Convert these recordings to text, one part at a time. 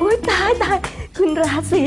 อุ้ยตายตายคุณราศี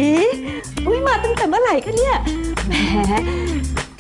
อุ้ยมาตั้งแต่เมื่อไหร่คะเนี่ยแหม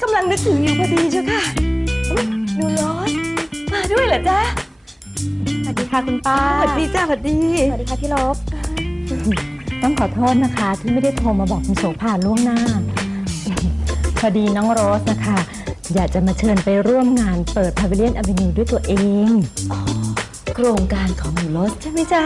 กำลังนึกถึงอยู่พอดีเจ้าค่ะอุ๊ยหนูโรสมาด้วยเหรอจ๊ะสวัสดีค่ะคุณป้า สวัสดีจ้าสวัสดีสวัสดีค่ะพี่ลบ ต้องขอโทษนะคะที่ไม่ได้โทรมาบอกคุณโสภาล่วงหน้า พอดีน้องโรสนะคะ อยากจะมาเชิญไปร่วมงานเปิดพาวิเลียนอ v e นิวด้วยตัวเอง โครงการของหนูโรสใช่ไหมจ๊ะ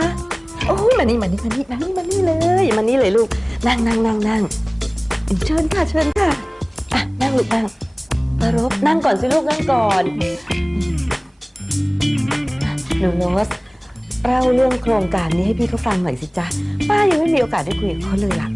โอ้ยมานี่มานี่มานี่มานี่มานี่เลยมานี่เลยลูก นั่งนั่งนั่งนั่งเชิญค่ะเชิญค่ะอะนั่งลูกนั่งมารบนั่งก่อนสิลูกนั่งก่อนหนูโรสเล่าเรื่องโครงการนี้ให้พี่เขาฟังหน่อยสิจ๊ะป้ายังไม่มีโอกาสได้คุยกับเขาเลยล่ะ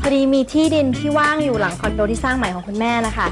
พอดีมีที่ดินที่ว่างอยู่หลังคอนโดที่สร้างใหม่ของคุณแม่นะคะ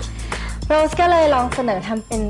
โรสก็เลยลองเสนอทำเป็น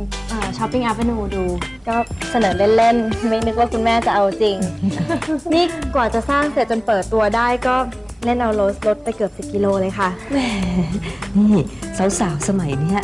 ช้อปปิ้ง a v e นูดู ก็เสนอเล่นๆ ไม่นึกว่าคุณแม่จะเอาจริง นี่กว่าจะสร้างเสร็จจนเปิดตัวได้ก็เล่นเอาโรสลดไปเกือบ10กิโลเลยค่ะ แหม นี่สาวๆ สมัยเนี้ย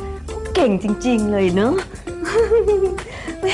เก่งจริง ๆ เลยเนอะแหม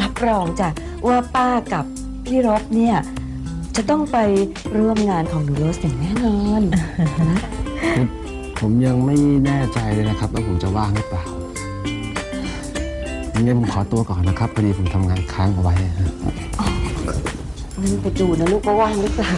รับรองจ้ะว่าป้ากับพี่รบเนี่ย จะต้องไปร่วมงานของหนูโรสอย่างแน่นอน ผมยังไม่แน่ใจเลยนะครับว่าผมจะว่างหรือเปล่างั้นผมขอตัวก่อนนะครับพอดีผมทำงานค้างเอาไว้ฮะงั้นไปดูนะลูกว่าว่างหรือเปล่า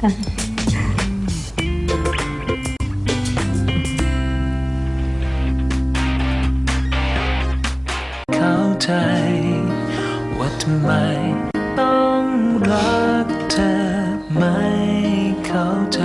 เข้ ใจว่าทำไมต้องรักเธอไม่เข้าใจ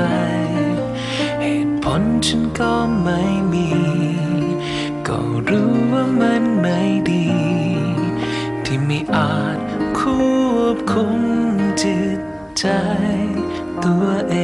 เหตุผลฉันก็ไม่มี ก็รู้ว่ามันไม่ดี ที่ไม่อาจควบคุมจิตใจตัวเอ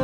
ง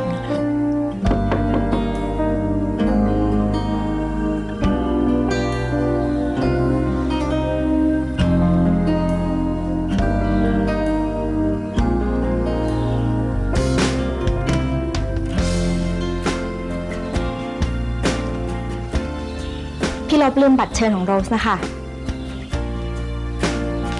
พี่ลบลืมบัตรเชิญของโรสนะคะ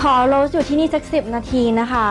ขอโรสอยู่ที่นี่สักสิบนาทีนะคะ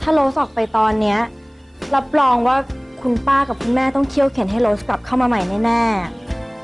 ถ้าโรสออกไปตอนเนี้ย รับรองว่าคุณป้ากับคุณแม่ต้องเคี่ยวเข็นให้โรสกลับเข้ามาใหม่แน่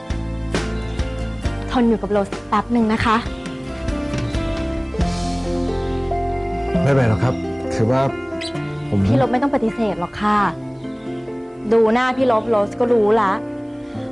ๆ ทนอยู่กับโรสแป๊บหนึ่งนะคะ ไม่เป็นไรหรอกครับ คือว่า พี่ลบไม่ต้องปฏิเสธหรอกค่ะ ดูหน้าพี่ลบโรสก็รู้ละ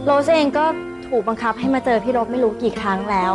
โรสเองก็ถูกบังคับให้มาเจอพี่ลบไม่รู้กี่ครั้งแล้ว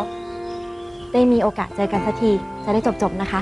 ได้มีโอกาสเจอกันสักทีจะได้จบๆนะคะ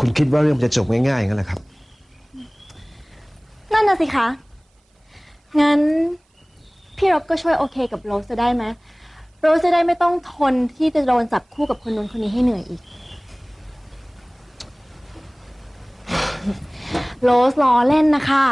คุณคิดว่าเรื่องมันจะจบง่ายๆอย่างนั้นแหละครับ นั่นน่ะสิคะ งั้น พี่รบก็ช่วยโอเคกับโรสจะได้ไหม โรสจะได้ไม่ต้องทนที่จะโดนจับคู่กับคนนู้นคนนี้ให้เหนื่อยอีก โรสล้อเล่นนะคะ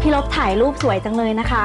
พี่ลบถ่ายรูปสวยจังเลยนะคะ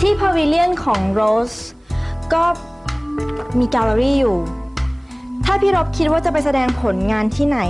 ที่พาวิเลียนของโรส ก็มีแกลเลอรี่อยู่ ถ้าพี่รบคิดว่าจะไปแสดงผลงานที่ไหน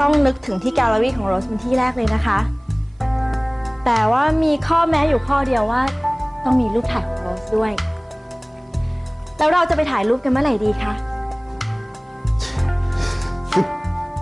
ต้องนึกถึงที่แกลเลอรี่ของโรสเป็นที่แรกเลยนะคะ แต่ว่ามีข้อแม้อยู่ข้อเดียวว่า ต้องมีรูปถ่ายของโรสด้วย แล้วเราจะไปถ่ายรูปกันเมื่อไหร่ดีคะ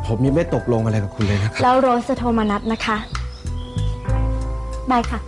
ผมยังไม่ตกลงอะไรกับคุณเลยนะครับ แล้วโรสจะโทรมานัดนะคะบายค่ะ